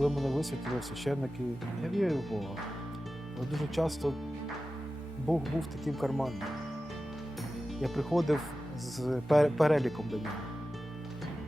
коли мене висвятили священники, я вірю в Бога. Але дуже часто Бог був таким карманом. Я приходив з переліком до нього.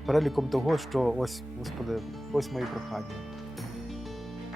Переліком того, що ось, Господи, ось мої прохання.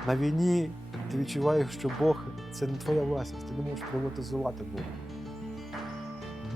На війні ти відчуваєш, що Бог це не твоя власність, ти не можеш приватизувати Бога.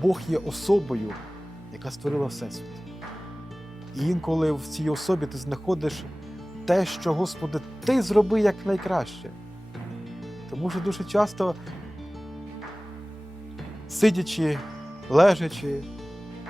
Бог є особою, яка створила Всесвіт. І інколи в цій особі ти знаходиш те, що, Господи, ти зроби як найкраще. Тому що дуже часто, сидячи, лежачи,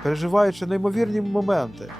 переживаючи неймовірні моменти,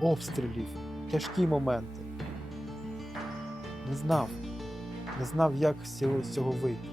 обстрілів, тяжкі моменти, не знав, не знав, як з цього, цього вийти.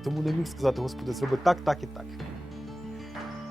І тому не міг сказати, Господи, зроби так, так і так.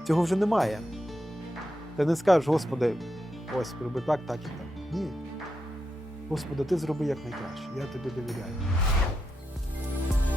Цього вже немає. Ти не скажеш, Господи, ось зроби так, так і так. Ні. Господи, ти зроби як найкраще. Я тобі довіряю.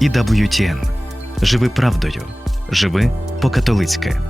І WTN. Живи правдою. Живи по-католицьки.